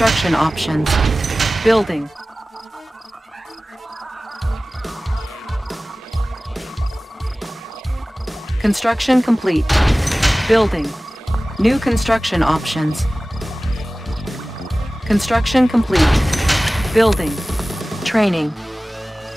construction options. Building. Construction complete. Building. New construction options. Construction complete. Building. Training.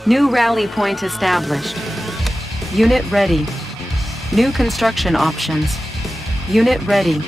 New rally point established. Unit ready. New construction options. Unit ready.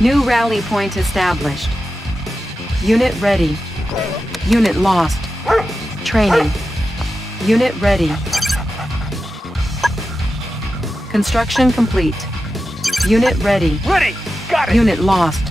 New rally point established. Unit ready. Unit lost. Training. Unit ready. Construction complete. Unit ready. Ready! Got it! Unit lost.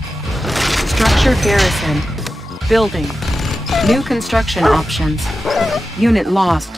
Structure garrisoned. Building. New construction options. Unit lost.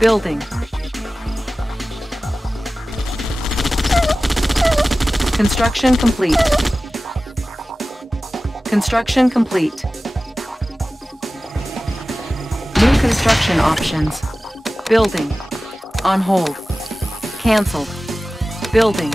Building. Construction complete. Construction complete. New construction options. Building. On hold. Cancelled. Building.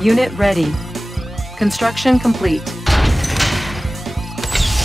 Unit ready. Construction complete.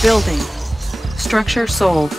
Building. Structure sold.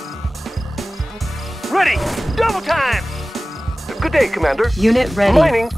Ready! Double time! Good day, Commander. Unit ready. Mining.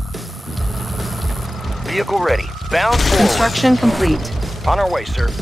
Vehicle ready. Bound forward. Construction complete. On our way, sir. New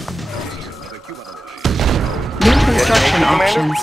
construction Commander? options.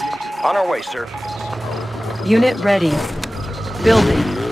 On our way, sir. Unit ready. Building.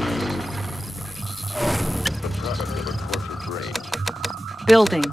Building.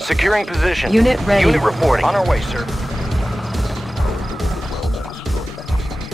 Securing position. Unit ready. Unit reporting. On our way, sir.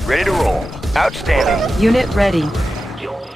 Ready to roll. Outstanding. Unit ready.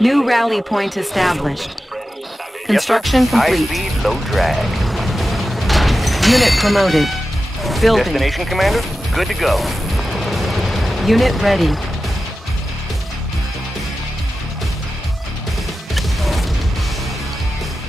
New rally point established. Construction yes, complete. High speed, low drag. Unit promoted. Building. Destination, Commander? Good to go. Unit ready.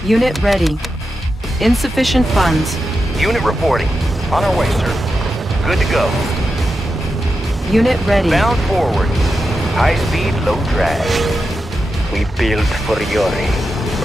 Unit ready. Insufficient funds. Unit reporting. On our way, sir. Good to go. Unit ready. Bound forward. High speed, low drag. We build for Yuri.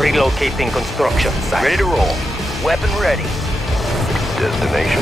Relocating construction site. Ready to roll. Weapon ready. Destination.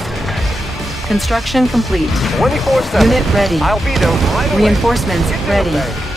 Construction complete. 24-7. Unit ready. I'll be there right away. Reinforcements Get to the ready.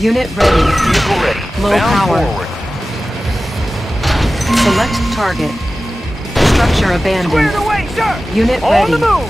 Unit ready. Vehicle ready. Low Bound power. forward. Select target. Structure abandoned. Squared away, sir! Unit On ready. the move!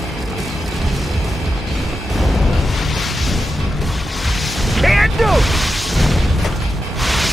Can do!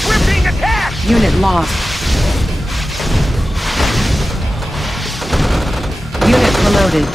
We're being attacked! Unit lost. Unit promoted.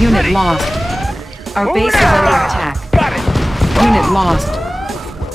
Unit Ready. lost. Our base is under attack. Got it! Unit lost.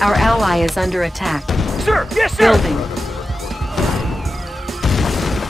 Our ally is under attack. Sir! Yes, sir! Building.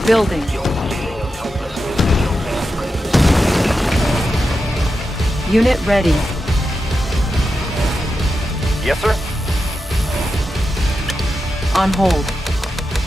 Building. Unit ready. Yes, sir. On hold.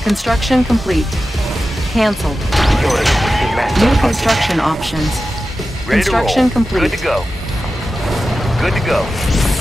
Construction complete. Cancelled. New construction options. Ready. Construction complete. Good to go. Good to go.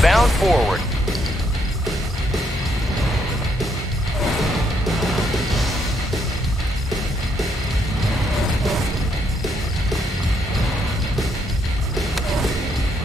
Bound forward.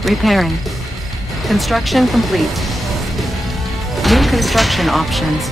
Repairing. Construction complete. New construction options.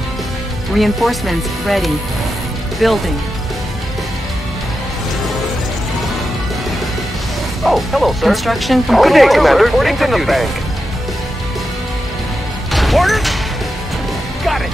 Reinforcements ready. Building. Oh, hello, sir. Construction complete. Good day, Commander. Reporting from the bank. Orders? Got it!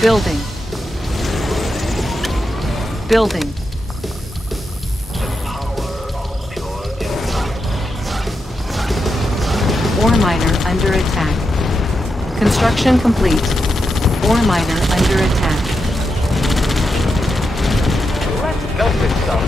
Building. Building. Ore miner under attack. Construction complete. Ore miner under attack. Let's melted some.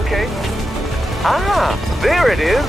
Okay. Ah, there it is.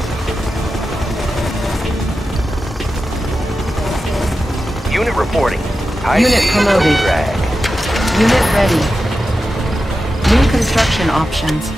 Unit reporting. High Unit promoted. Unit ready. New construction options.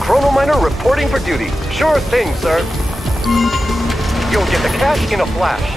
Chrono miner reporting for duty. Sure thing, sir. You'll get the cash in a flash.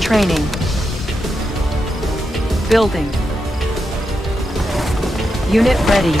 Training. Building. Unit ready.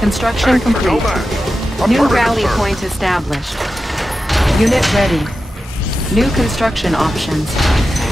Construction complete. New rally point established. Unit ready. New construction options.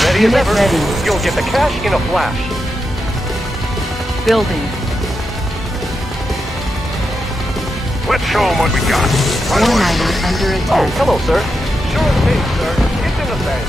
Ready Unit ever. ready. You'll get the cash in a flash. Building. Let's show them what we got. Ore miner under Oh, hello, sir. Sure thing, sir. It's in the bank.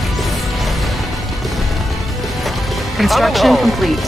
Construction complete.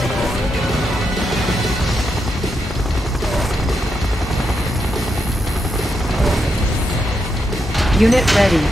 Unit ready.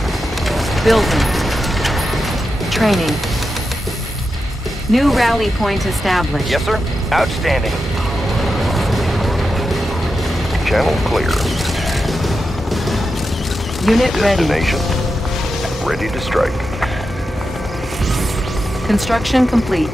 Building. Training. New rally point established. Yes, sir. Outstanding. Channel clear. Unit ready. Destination. Ready to strike. Construction complete.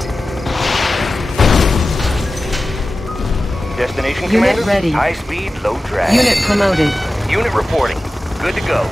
Destination Unit commander? ready. High speed, low drag. Unit promoted. Unit reporting. Good to go.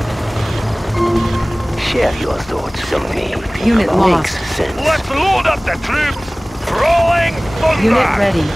Share your thoughts with me. Unit lost. Makes sense. Let's load up the troops. Rolling thunder. Unit ready.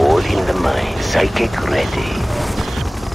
All in the mind. Psychic ready.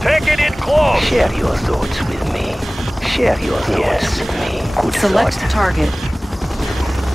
Taking it in close. Share your thoughts with me. Share your thoughts with me. Good Select thought. target.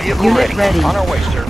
Vehicle Unit ready. ready. On our way, sir.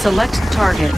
Select target.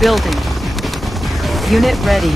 Building. Unit ready.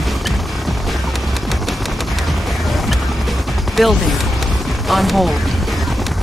Building. On hold.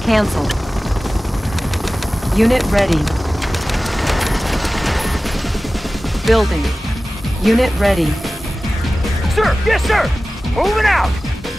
Cancel. Unit ready. Building. Unit ready. Sir, yes, sir. Moving out.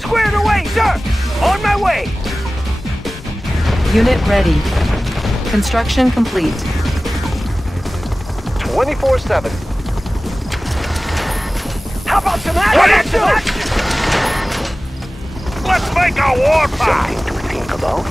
Square Squared away, sir. On my way. Unit ready. Construction complete. 24-7. How about some action? Let's make a war path. Something to think about.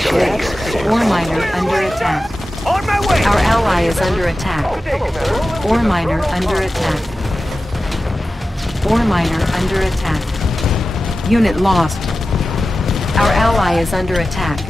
Share your thoughts. Ore miner under attack. On my way. Our ally is under attack. Ore miner under attack. Ore miner under attack. Unit lost. Our ally is under attack.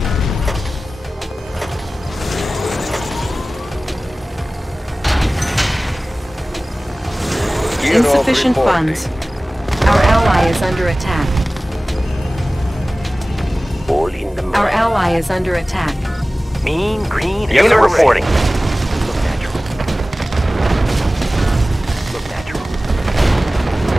Insufficient funds. Our ally is under attack. All in the. Our ally is under attack. Mean green. Unit arrow reporting. Look natural. Look natural.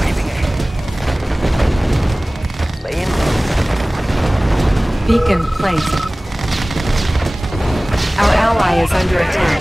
Breathing ahead. Laying Beacon placed. Our ally is under attack.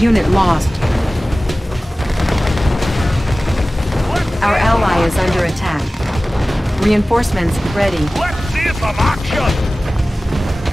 Unit lost. Our ally is under attack. Reinforcements ready. Let's see some action.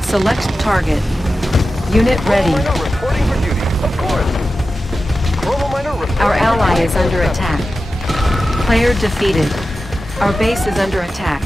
Select target. Unit ready. Reporting for duty. Of course. Chrono miner reporting Our ally is under attack. Player defeated. Our base is under attack.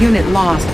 Unit lost.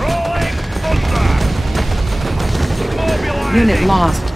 Rolling thunder. Mobilize. Unit lost.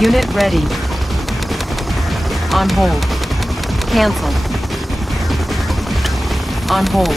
Unit ready. On hold. Cancel. On hold.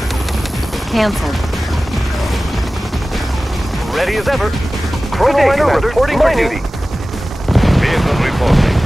Cancel. Ready as ever. Good Chrono day, reporting for duty. Vehicle reporting.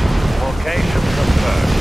Location confirmed.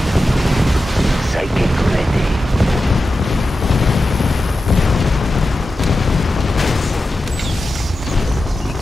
Psychic ready.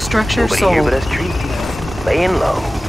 Structure Nobody here but us trees. Laying low.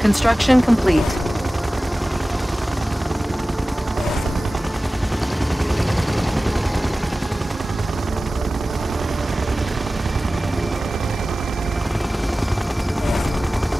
Construction complete.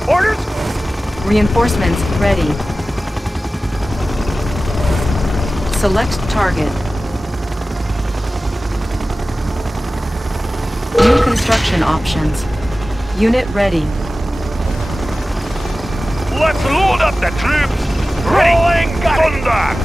Orders? Reinforcements ready. Select target. New construction options. Unit ready. Let's load up the troops! Rolling thunder!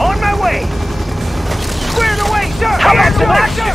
On my way! Square the way, sir! How about Here's action?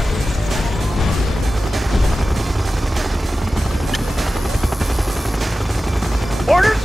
Orders?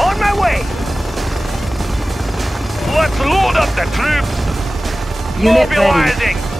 On my way! Let's load up the troops! Unit ready.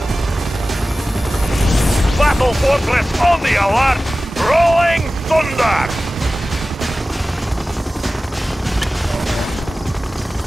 Battle Fortress on the alert! Rolling thunder!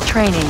Training.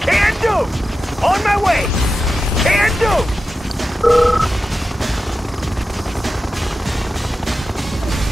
Can do! On my way! Can do!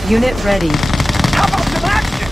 Unit ready. How about some action?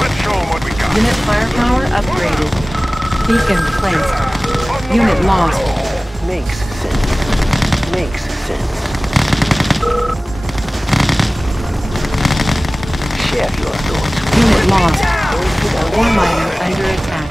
Let's show them what we got. Unit firepower upgraded. Beacon placed. Unit lost. Makes sense. Makes sense. Share your thoughts. Unit lost. Ore miner under attack.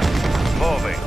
Moving.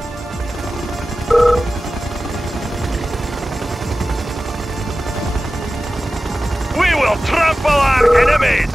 We will trample our enemies!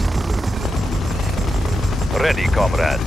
Ready, comrade.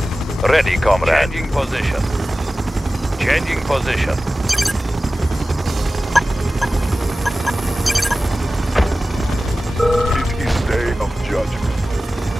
Ready, comrade. Changing position. Changing position.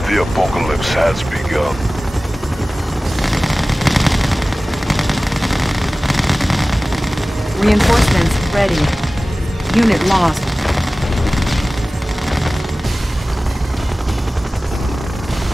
The apocalypse has begun. Reinforcements ready. Unit lost.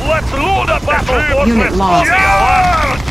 Let's load up that troops! Unit lost. Charge!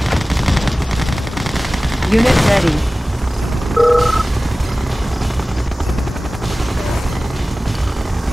Unit ready.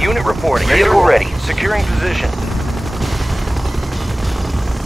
Unit reporting. Vehicle ready. Securing position.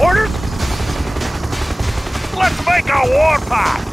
Orders? Let's make a warpath!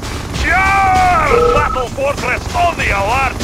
Charge! Battle Fortress on the alert!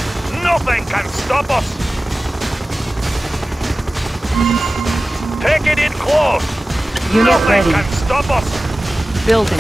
Nothing can stop us! Take it in close! Unit Nothing ready. can stop us! Building.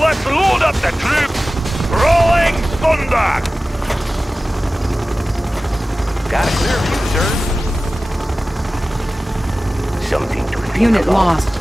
Let's load up the troops! Rolling thunder! Got a clear view, sir. Something to think Unit about. lost.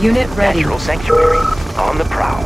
Unit ready. Natural sanctuary on the prowl.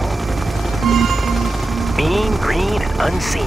Mean, green, and unseen.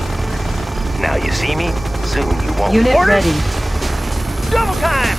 Now you see me, soon you won't. Unit Orders. ready. Double time!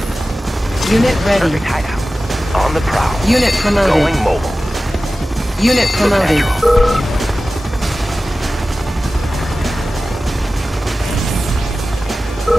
Unit ready. Perfect hideout. On the prowl. Unit promoted. Going mobile. Unit promoted.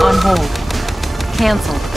On hold. Cancel.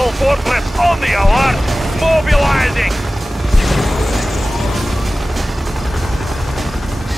Battle Fortress on the alert! Mobilizing!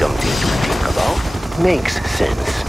Something to think about. Makes sense.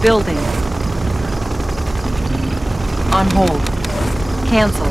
Building. On hold. Cancel.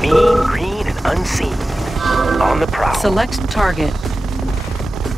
Mean, green, and unseen. On the prowl. Select target.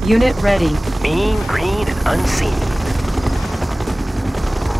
Unit ready. Mean, green, and unseen.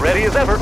Ready as ever.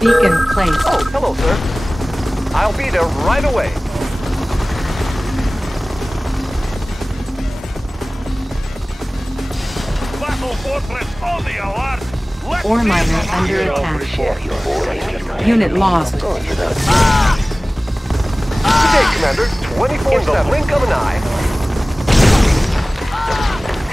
Beacon placed. Oh, hello, sir. I'll be there right away. Battle Fortress on the alert! Let's Ore see miner under attack. Share your voice. Unit lost. Good day, Commander. 24 In the blink of an eye.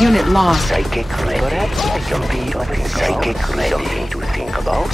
Unit lost. Psychic ready. Perhaps something to think Psychic ready. Something to think about.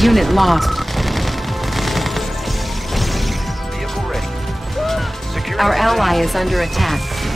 Unit lost. Vehicle ready. Securing Our position. ally is under attack.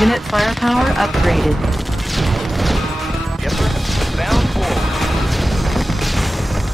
Unit firepower upgraded. Yes, sir. Bound forward.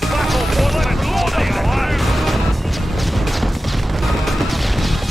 Battle for the glory alive!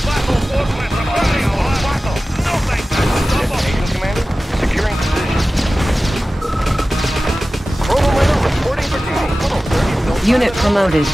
Battle fortress rebelling alive! Battle! Nothing can stop us! Destination, Commander. Securing position. Chrono Miner reporting for duty. Unit promoted.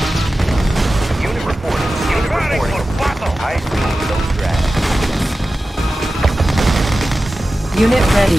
Unit ready.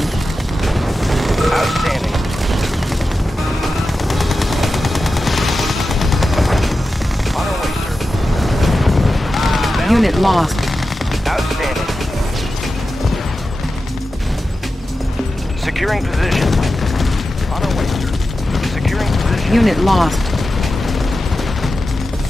Outstanding. On our way, sir. Unit lost. Outstanding. Securing position. On our way, sir. Securing position. Unit lost.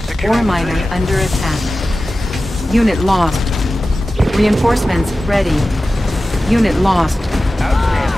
Securing Ore miner under attack. Unit lost. Reinforcements ready. Unit lost. Outstanding.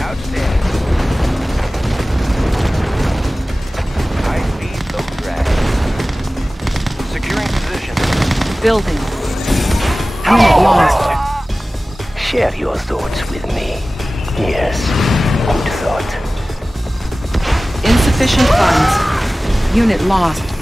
Outstanding. High speed, low drag. Securing position. Building. Unit lost. Share your thoughts with me. Yes. Good thought. Insufficient funds. Unit lost.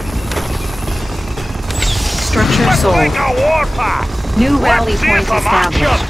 Structure sold. make a warpath! New rally point established.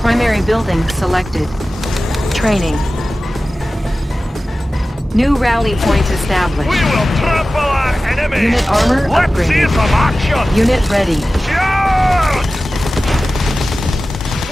Primary building selected. Training. New rally point We established. will trample our enemies! Unit armor Let's see upgraded. some action! Unit ready. Charge!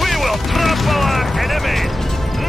We will trample our enemies!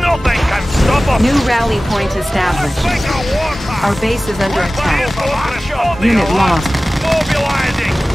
Nothing can stop us! New rally point established. make a warpath! Our base is under attack. Unit lost. Mobilizing!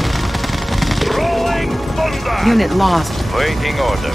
Thunder! Unit lost. Waiting order.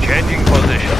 Changing position.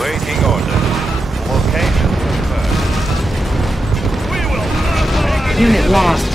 Waiting order. Location confirmed. We will our Unit lost.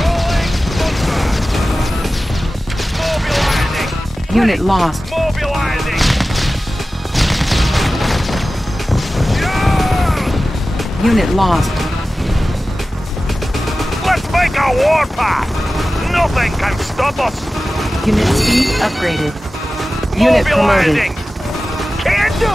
Rolling thunder! Mobilizing! Unit lost. Mobilizing! Charge! Unit lost. Let's make a warpath! Nothing can stop us! Unit speed upgraded. Unit promoted. Can do!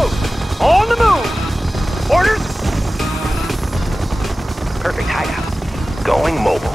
On the move! Orders! Perfect hideout. Going mobile.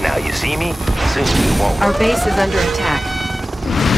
Now you see me, soon you won't. Our base is under attack.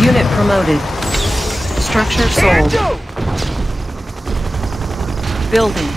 Unit promoted. Structure Can sold. do! Building.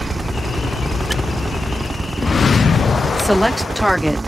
Select target.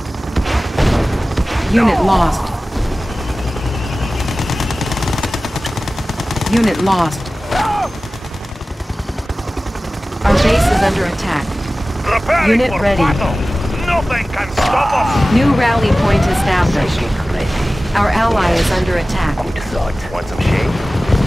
Unit lost. Unit lost. Our base is under attack. Preparing Unit for ready. battle! Nothing can stop us! New rally point established. Our ally is under attack. Good thought. Want some shade?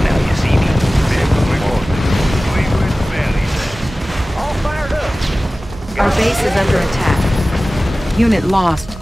Now you see me. Vehicle reporting. We will bury them. All fired up! Our base is under attack. Unit lost.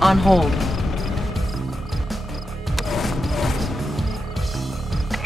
On hold.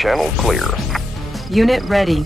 Channel clear. Unit ready.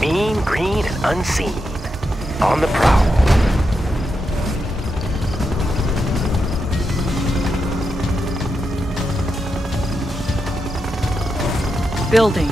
Mean, green, and unseen. On the prowl. Building.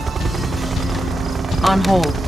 On hold.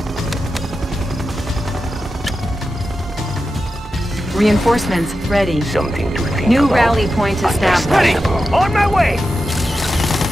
Reinforcements ready. Something to think New about. rally point established. Ready! On my way!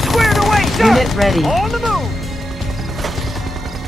Squared away, sir! Unit ready. On the move!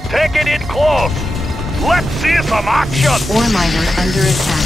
Taking it in close! Let's see some action! Ore miner under attack.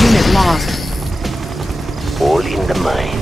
Unit lost. All in the mind.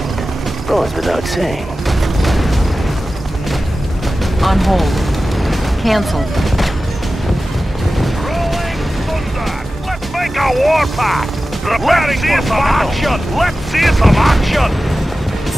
Goes without saying. On hold. Cancel. A warpath! Preparing for some action! Let's see some action!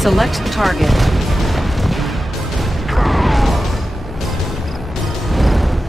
Select target.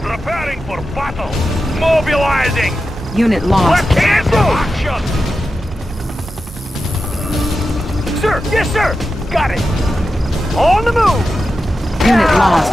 Preparing for battle! Mobilizing! Unit Let's lost. some action! Sir! Yes, sir! Got it! On the move! Unit lost.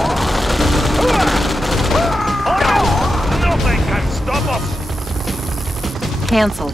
Oh no! Nothing can stop us! Cancel.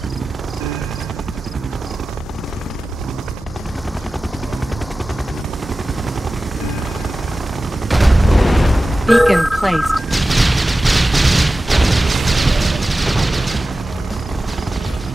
Beacon placed.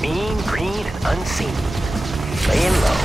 Mean, green, and unseen. Laying low.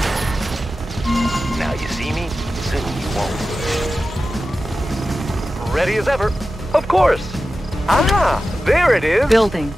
Now you see me, soon you won't. Ready as ever. Of course. Ah, there it is. Building.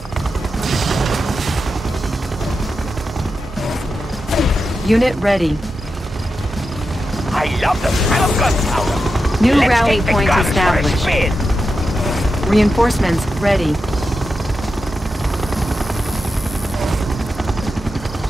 Unit ready. I love the smell of gunpowder. New Let's rally take the point guns for a established. spin. Reinforcements ready.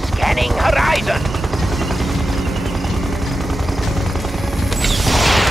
Scanning horizon.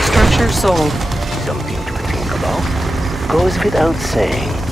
Structure sold. Something to think about. Goes without saying.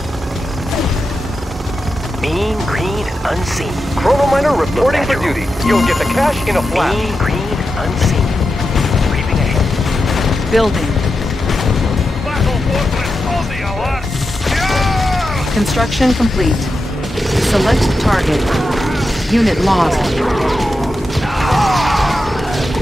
Mean, green, and unseen. Chrono Miner reporting for duty. You'll get the cash in a flash. Mean, green, unseen. Creeping ahead. Building. Battle fortress on the alert! Yeah! Construction complete. Select target. Unit lost.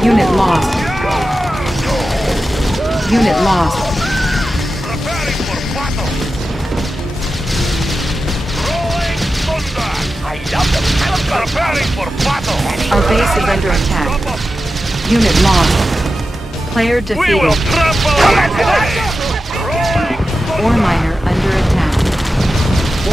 Unit lost. Unit lost. I love the. Preparing for battle! Our base is under attack. Unit lost. Player We will defeated. trample Ore miner under attack.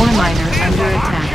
Ore miner under attack.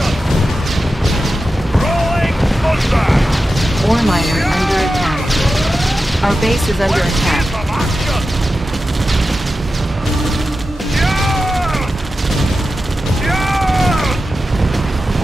Rolling thunder! Ore miner under attack. Our base is under attack.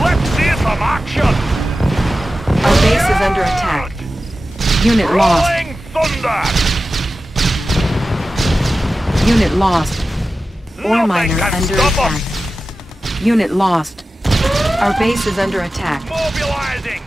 Let's see some action! Our base is under attack. Unit lost. Thunder! Unit lost. Ore miner under attack. us. Unit lost. Our base is under attack. Mobilizing!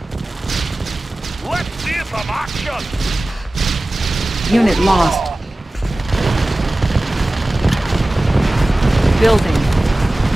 Let's see some action! Unit lost. Building.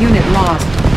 Unit lost.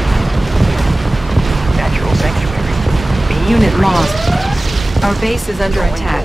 Natural sanctuary. Unit lost. Our base is under attack.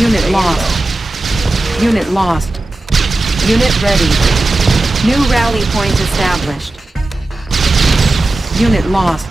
Unit lost. Unit lost. Unit ready. New rally point established. Unit lost.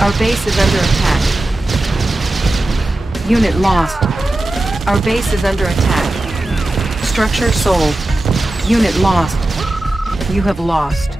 Our base is under attack. Unit lost. Our base is under attack. Structure sold. Unit lost. You have lost.